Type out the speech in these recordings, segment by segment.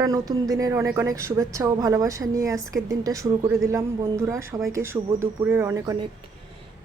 একটা নতুন দিনের অনেক অনেক শুভেচ্ছা ও ভালোবাসা নিয়ে আজকের দিনটা শুরু করে দিলাম। বন্ধুরা, সবাইকে শুভ দুপুরের অনেক অনেক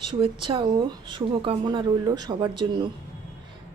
শুভেচ্ছা ও শুভকামনা রইল সবার জন্য।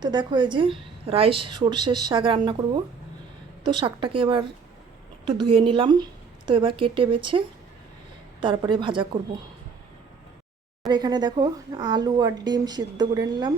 তো দেখো এই যে রাইস, সর্ষের শাক রান্না করব। তো শাকটাকে এবার একটু ধুয়ে নিলাম। তো এবার কেটে বেছে তারপরে ভাজা করব। আর এখানে দেখো আলু আর ডিম সিদ্ধ করে নিলাম।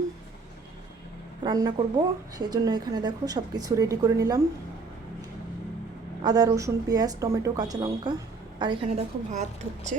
রান্না করব, সেই জন্য এখানে দেখো সব কিছু রেডি করে নিলাম। আদা, রসুন, পেঁয়াজ, টমেটো, কাঁচা লঙ্কা। আর এখানে দেখো ভাত হচ্ছে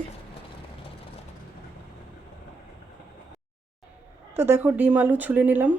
তো দেখো ডিম, আলু ছুলে নিলাম।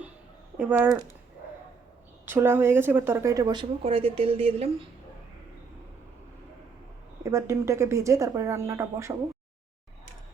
এবার ছোলা হয়ে গেছে, এবার তরকারিটা বসাবো। কড়াইতে তেল দিয়ে দিলাম। এবার ডিমটাকে ভেজে তারপরে রান্নাটা বসাবো।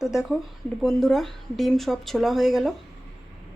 তো দেখো বন্ধুরা, ডিম সব ছোলা হয়ে গেল।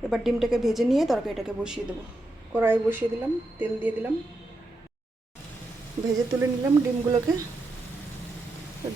এবার ডিমটাকে ভেজে নিয়ে তরকারিটাকে বসিয়ে দেবো। কড়াই বসিয়ে দিলাম, তেল দিয়ে দিলাম। ভেজে তুলে নিলাম ডিমগুলোকে।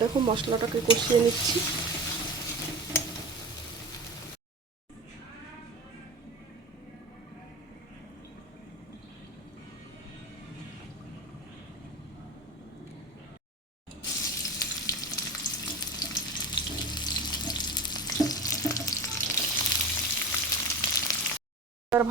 দেখো মশলাটাকে কষিয়ে নিচ্ছি।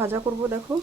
ভাজা করব দেখো।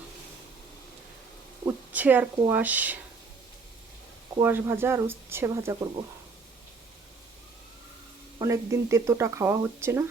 উচ্ছে আর কোয়াশ। কোয়াশ ভাজা আর উচ্ছে ভাজা করব। অনেক দিন তেতোটা খাওয়া হচ্ছে না,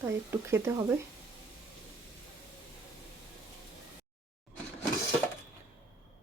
তাই একটু খেতে হবে।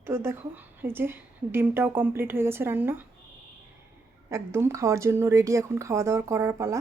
তো দেখো, এই যে ডিমটাও কমপ্লিট হয়ে গেছে রান্না। একদম খাওয়ার জন্য রেডি এখন খাওয়া দাওয়ার করার পালা।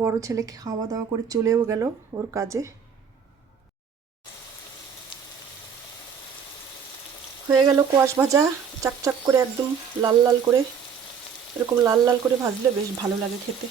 বড় ছেলে খাওয়া দাওয়া করে চলেও গেল ওর কাজে। হয়ে গেল কোয়াশ ভাজা, চাকচাক করে একদম লাল লাল করে, এরকম লাল লাল করে ভাজলে বেশ ভালো লাগে খেতে।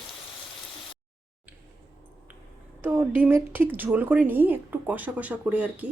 তো ডিমের ঠিক ঝোল করে নিই, একটু কষা কষা করে আর কি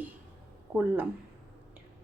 করলাম।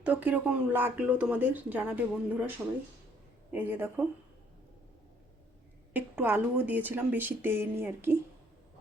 তো কীরকম লাগল তোমাদের জানাবে বন্ধুরা সবাই। এই যে দেখো, একটু আলুও দিয়েছিলাম, বেশি দেয়নি আর কি।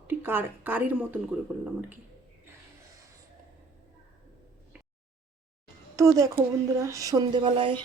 ঠিক কারির মতন করে করলাম আর কি। তো দেখো বন্ধুরা, সন্ধেবেলায়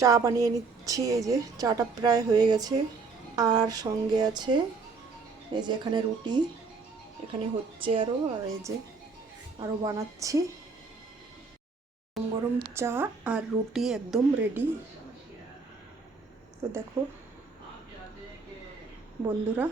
চা বানিয়ে নিচ্ছি, এই যে চাটা প্রায় হয়ে গেছে। আর সঙ্গে আছে, এই যে এখানে রুটি, এখানে হচ্ছে আরও আর এই যে আরও বানাচ্ছি। গরম গরম চা আর রুটি একদম রেডি তো দেখো বন্ধুরা,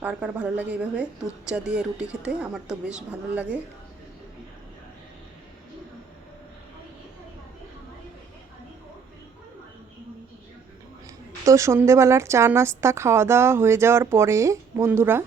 কার কার ভালো লাগে এইভাবে দুধ চা দিয়ে রুটি খেতে, আমার তো বেশ ভালো লাগে। তো সন্ধেবেলার চা নাস্তা খাওয়া দাওয়া হয়ে যাওয়ার পরে, বন্ধুরা,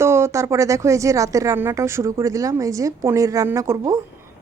তো তারপরে দেখো এই যে রাতের রান্নাটাও শুরু করে দিলাম। এই যে পনির রান্না করব।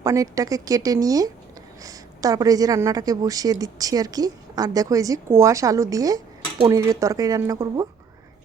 পনিরটাকে কেটে নিয়ে তারপরে এই যে রান্নাটাকে বসিয়ে দিচ্ছি আর কি। আর দেখো এই যে কোয়াশ আলু দিয়ে পনিরের তরকারি রান্না করব।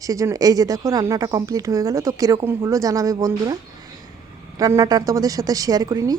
সেই জন্য এই যে দেখো রান্নাটা কমপ্লিট হয়ে গেল। তো কীরকম হলো জানাবে বন্ধুরা। রান্নাটা আর তোমাদের সাথে শেয়ার করিনি।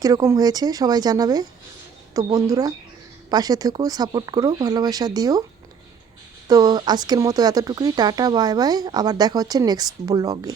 কীরকম হয়েছে সবাই জানাবে। তো বন্ধুরা পাশে থেকো সাপোর্ট করো, ভালোবাসা দিও। তো আজকের মতো এতটুকুই, টাটা বাই বাই আবার দেখা হচ্ছে নেক্সট ব্লগে